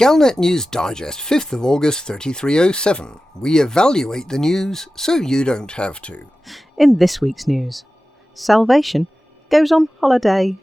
Galnet News Digest, 5th of August 3307. We evaluate the news so you don't have to. In this week's news, Salvation goes on holiday.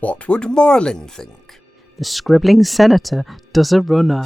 What would Marlin think? The scribbling senator does a runner.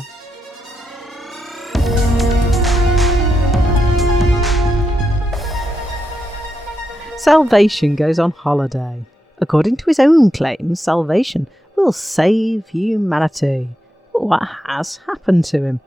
Salvation goes on holiday. According to his own claims, Salvation will save humanity. What has happened to him?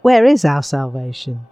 Where is our salvation?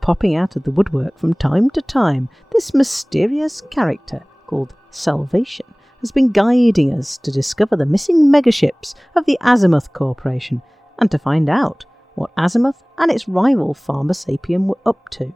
Popping out of the woodwork from time to time, this mysterious character called Salvation has been guiding us to discover the missing megaships of the Azimuth Corporation and to find out what Azimuth and its rival Pharma Sapien were up to.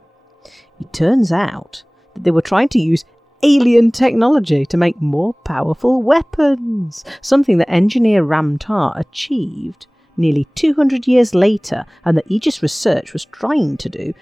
It turns out that they were trying to use alien technology to make more powerful weapons, something that engineer Ram Tah achieved nearly 200 years later and that Aegis Research was trying to do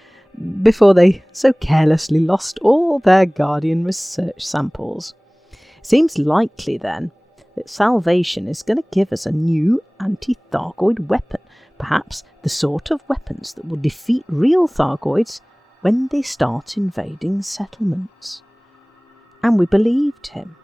before they so carelessly lost all their Guardian research samples. Seems likely then that Salvation is going to give us a new anti Thargoid weapon, perhaps the sort of weapons that will defeat real Thargoids when they start invading settlements. And we believed him.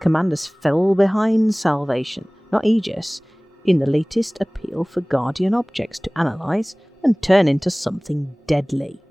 Commanders fell behind Salvation, not Aegis, in the latest appeal for Guardian objects to analyse and turn into something deadly.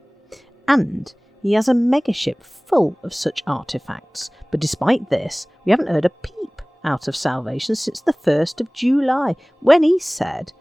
And he has a megaship full of such artifacts, but despite this, we haven't heard a peep out of Salvation since the 1st of July, when he said,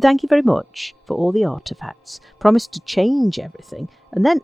Thank you very much for all the artifacts, promised to change everything, and then,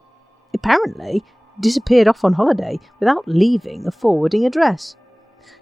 apparently, disappeared off on holiday without leaving a forwarding address.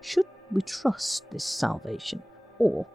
Should we trust this Salvation, or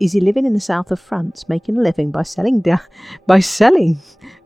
is he living in the south of France, making a living by selling da- by selling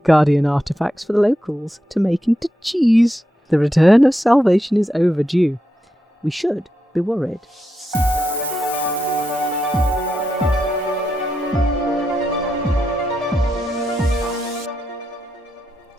Guardian artifacts for the locals to make into cheese? The return of salvation is overdue. We should be worried.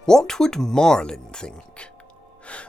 What would Marlin think?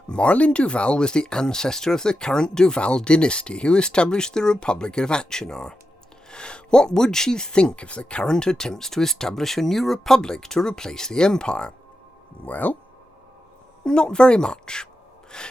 Marlin Duval was the ancestor of the current Duval dynasty who established the Republic of Achenar. What would she think of the current attempts to establish a new republic to replace the Empire? Well, not very much.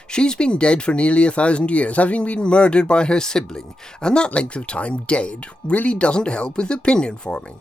She's been dead for nearly a thousand years, having been murdered by her sibling, and that length of time dead really doesn't help with opinion forming.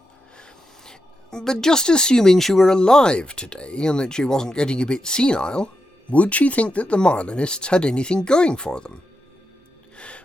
But just assuming she were alive today and that she wasn't getting a bit senile, would she think that the Marlinists had anything going for them?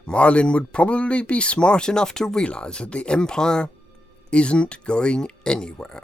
Marlin would probably be smart enough to realize that the Empire isn't going anywhere.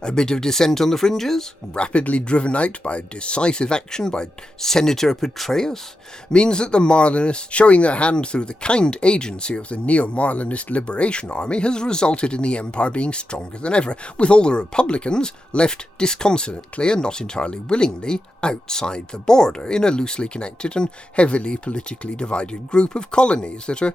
A bit of dissent on the fringes, rapidly driven out by decisive action by Senator Patreus, means that the Marlinists, showing their hand through the kind agency of the Neo-Marlinist Liberation Army, has resulted in the Empire being stronger than ever, with all the Republicans left disconsolately and not entirely willingly outside the border in a loosely connected and heavily politically divided group of colonies that are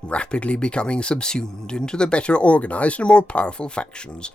rapidly becoming subsumed into the better organised and more powerful factions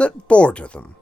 that border them.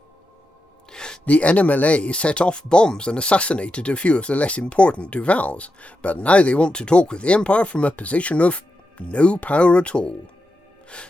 The NMLA set off bombs and assassinated a few of the less important Duvals, but now they want to talk with the Empire from a position of no power at all.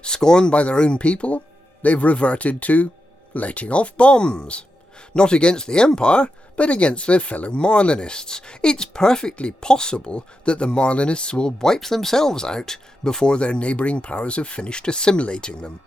Scorned by their own people, they've reverted to letting off bombs. Not against the Empire, but against their fellow Marlinists. It's perfectly possible that the Marlinists will wipe themselves out before their neighbouring powers have finished assimilating them.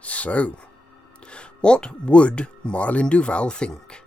So, what would Marlin Duval think?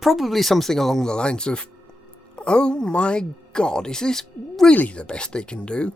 Probably something along the lines of, Oh my God, is this really the best they can do?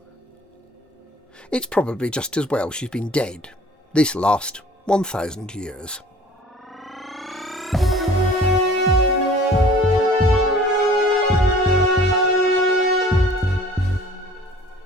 It's probably just as well she's been dead this last 1,000 years.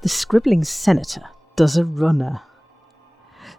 The scribbling senator does a runner.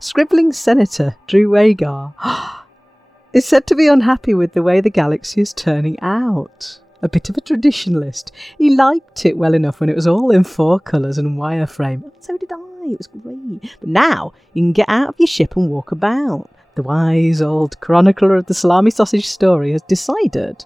Scribbling Senator Drew Wagar is said to be unhappy with the way the galaxy is turning out. A bit of a traditionalist. He liked it well enough when it was all in four colours and wireframe. So did I. It was great. But now you can get out of your ship and walk about. The wise old chronicler of the salami sausage story has decided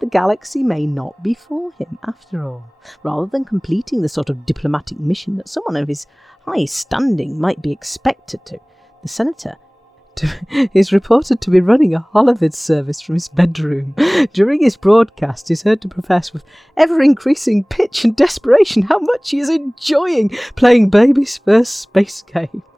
the galaxy may not be for him after all. Rather than completing the sort of diplomatic mission that someone of his high standing might be expected to, the senator to, is reported to be running a holovid service from his bedroom. During his broadcast, he's heard to profess with ever increasing pitch and desperation how much he is enjoying playing baby's first space game.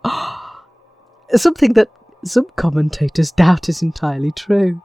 Something that some commentators doubt is entirely true.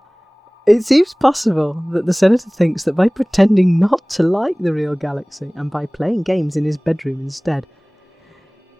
It seems possible that the senator thinks that by pretending not to like the real galaxy and by playing games in his bedroom instead,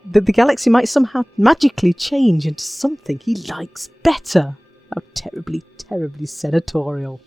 that the galaxy might somehow magically change into something he likes better. How terribly, terribly senatorial.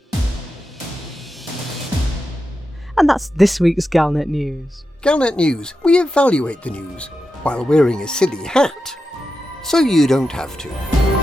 And that's this week's Galnet News. Galnet News, we evaluate the news while wearing a silly hat. So you don't have to.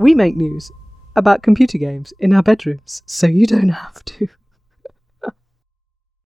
We make news about computer games in our bedrooms, so you don't have to.